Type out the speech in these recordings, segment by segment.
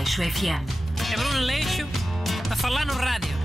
Leixo FM. É Bruno Leixo a falar no rádio.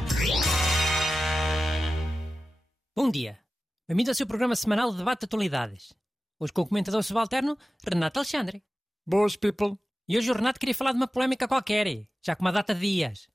Bom dia. Bem-vindo ao seu programa semanal de debate de atualidades. Hoje com o comentador subalterno Renato Alexandre. Boas, people. E hoje o Renato queria falar de uma polémica qualquer, já com uma data de dias.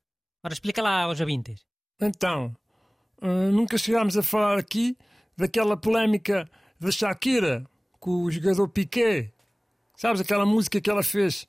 Ora, explica lá aos ouvintes. Então, uh, nunca chegámos a falar aqui daquela polémica da Shakira com o jogador Piqué. Sabes aquela música que ela fez,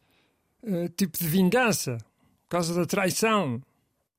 uh, tipo de vingança, por causa da traição.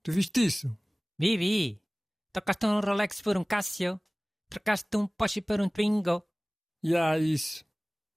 Tu viste isso? Bibi, tocaste um Rolex por um Casio, trocaste um Porsche por um Twingo. Já, yeah, isso.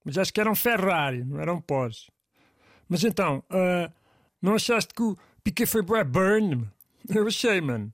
Mas acho que era um Ferrari, não era um Porsche. Mas então, uh, não achaste que o Piqué foi bué burn? Eu achei, mano.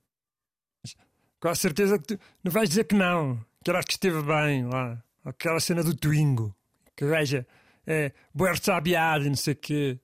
Mas, com a certeza que tu não vais dizer que não. Que era que esteve bem lá. Aquela cena do Twingo. Que veja, é bué sabiado e não sei o quê.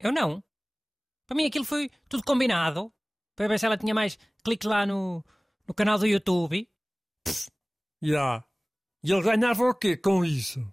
Eu não. Para mim aquilo foi tudo combinado. Para ver se ela tinha mais cliques lá no, no canal do YouTube. Já. Yeah. E ele ganhava o quê com isso?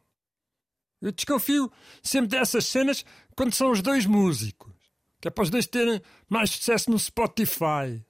Eu desconfio sempre dessas cenas quando são os dois músicos. Que é para os dois terem mais sucesso no Spotify.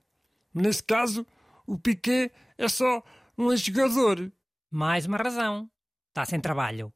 Nesse caso, o Piquet é só um jogador. Mais uma razão. Está sem trabalho.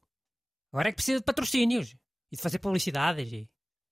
Agora é que precisa de patrocínios. E de fazer publicidades. E...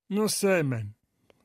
Não sei, mano.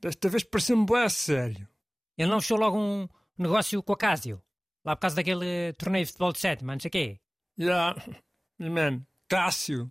Desta vez pareceu-me bem a sério. Ele não fechou logo um negócio com a Casio? Lá por causa daquele torneio de futebol de sétima, não sei o quê? Já. Yeah. Man, Cássio.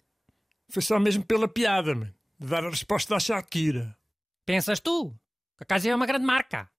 Foi só mesmo pela piada, man. De dar a resposta à Shakira. Pensas tu? Que a Casio é uma grande marca.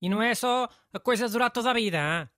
E não é só a coisa durar toda a vida, hein?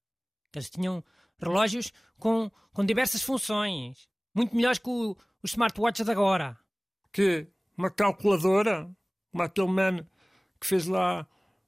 Que eles tinham relógios com, com diversas funções. Muito melhores que o, os smartwatches de agora. Que? Uma calculadora? Como aquele man que fez lá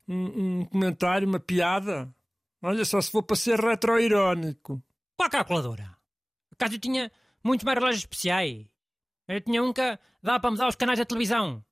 um, um comentário, uma piada? Olha só, se for para ser retro-irónico. Qual a calculadora? Acaso eu tinha muitos mais relógios especiais. Eu tinha um que dava para mudar os canais da televisão.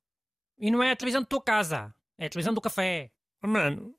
E não é a televisão da tua casa, é a televisão do café. Oh, mano,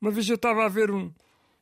uma vez eu estava a ver um,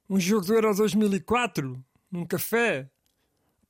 um jogo do Euro 2004 num café.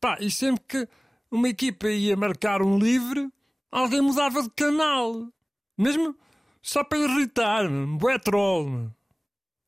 Pá, e sempre que uma equipa ia marcar um livre, alguém mudava de canal. Mesmo só para irritar-me, bué troll.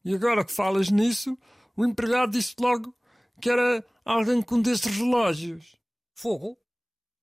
E agora que falas nisso, o empregado disse logo que era alguém com desses relógios. Fogo?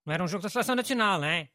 Não era um jogo da Seleção Nacional, não é?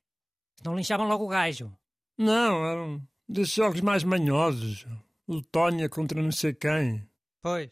Não linchavam logo o gajo. Não, eram desses jogos mais manhosos. Letónia contra não sei quem. Pois.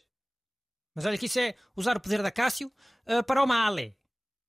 Mas olha que isso é usar o poder da Cássio uh, para o mal.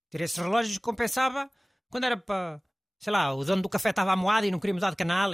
Ter esses relógios compensava quando era para... Sei lá, o dono do café estava amoado e não queria mudar de canal.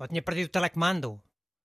Ou tinha perdido o telecomando.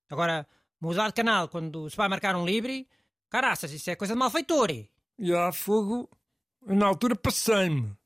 Agora, mudar de canal quando se vai marcar um livre... Caraças, isso é coisa de malfeitor. E há fogo... Na altura passei-me.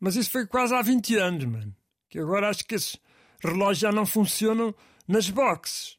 Mas isso foi quase há 20 anos, mano. Que agora acho que esses relógios já não funcionam nas boxes.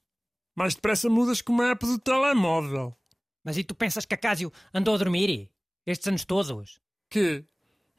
Mais depressa mudas com uma app do telemóvel. Mas e tu pensas que a Casio andou a dormir? Estes anos todos? Que?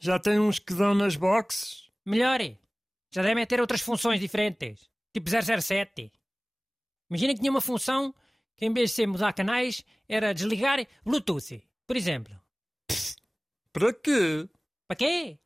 Já tem uns que dão nas boxes? Melhor. Já devem ter outras funções diferentes. Tipo 007. Imagina que tinha uma função que em vez de ser mudar canais, era desligar Bluetooth, por exemplo. Para quê? Para quê?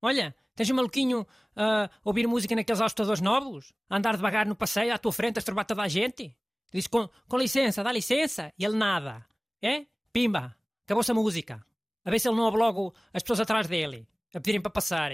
Olha, tens um maluquinho a ouvir música naqueles ajustadores novos? A andar devagar no passeio à tua frente a estrobar toda a gente? Diz com, com licença, dá licença, e ele nada. É? Pimba, acabou-se a música. A ver se ele não ouve logo as pessoas atrás dele, a pedirem para passar.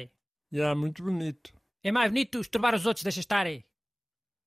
Já, yeah, muito bonito. É mais bonito estorbar os outros, deixa estar. E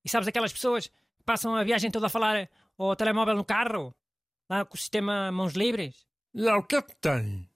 sabes aquelas pessoas que passam a viagem toda a falar ao telemóvel no carro? Lá com o sistema mãos livres? Já, yeah, o que é que tem?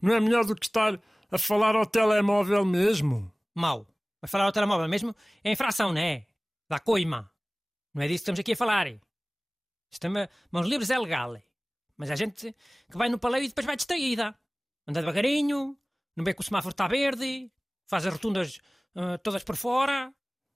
Não é melhor do que estar a falar ao telemóvel mesmo? Mau. Mas falar ao telemóvel mesmo é infração, não é? Dá coima. Não é disso que estamos aqui a falar. Sistema mãos livres é legal. Mas há gente que vai no paleio e depois vai distraída. Anda devagarinho, não vê que o semáforo está verde, faz as rotundas uh, todas por fora.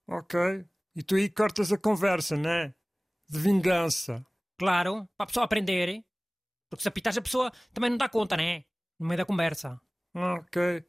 Ok. E tu aí cortas a conversa, não é? De vingança. Claro, para a pessoa aprender. Porque se apitas a pessoa também não dá conta, não é? No meio da conversa. Ok.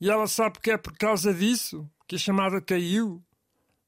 E ela sabe que é por causa disso que a chamada caiu?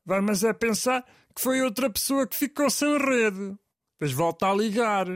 Vai, mas é pensar que foi outra pessoa que ficou sem rede. Depois volta a ligar.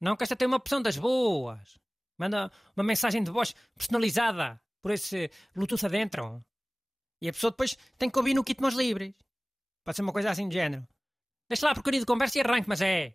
Não, que esta tem uma opção das boas. Manda uma mensagem de voz personalizada por esse Bluetooth adentro. E a pessoa depois tem que ouvir no kit mãos livres. Pode ser uma coisa assim de género. Deixa lá a porcaria de conversa e arranque, mas é.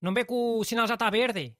Não vê que o sinal já está verde?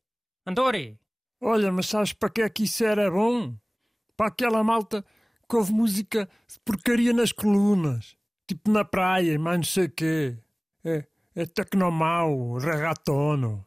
Andore! Olha, mas sabes para que é que isso era bom? Para aquela malta que ouve música de porcaria nas colunas. Tipo na praia, mas não sei o quê. É, é tecnomau, regatono.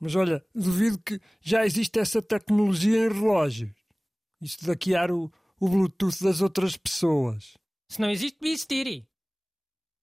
Mas olha, duvido que já existe essa tecnologia em relógios. Isso de hackear o, o Bluetooth das outras pessoas. Se não existe, devia existir.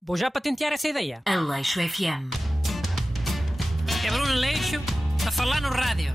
Vou já patentear essa ideia. Aleixo FM. É Bruno Leixo a falar no rádio.